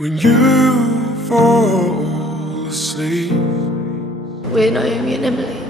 When you fall asleep We're Naomi and Emily.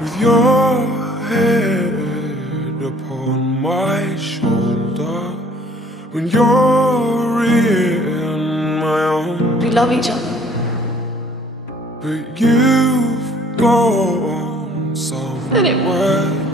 with your head upon my shoulder, when you're in my arms, We love each other. but you've gone And it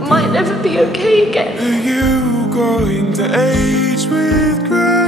might never be okay again. Are you going to age with grace?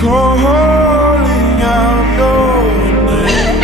Calling out your name.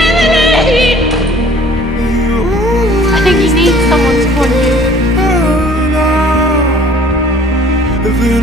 I think you need someone to want you.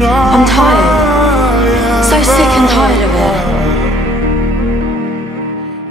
I'm tired. So sick and tired of it.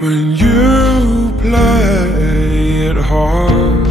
When you play it hard,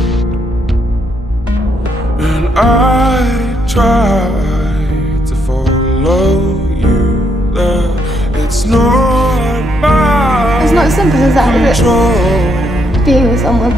and I simple as that, is it? Being with someone.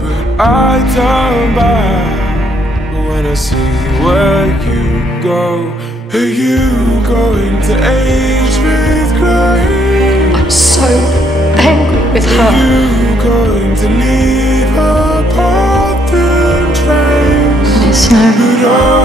But I turn back when I see where you go. Are you going to age with grace? I'm so angry with Are her. you going to leave a path and trace? It's no. But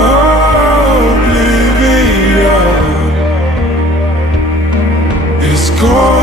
oblivion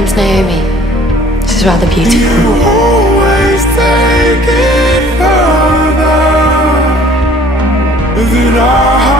name's Naomi. She's rather beautiful. You always take it further than I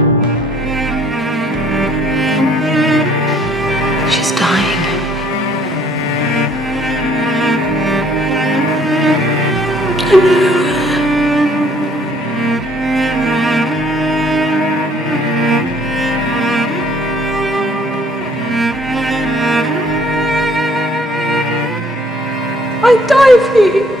I die for you.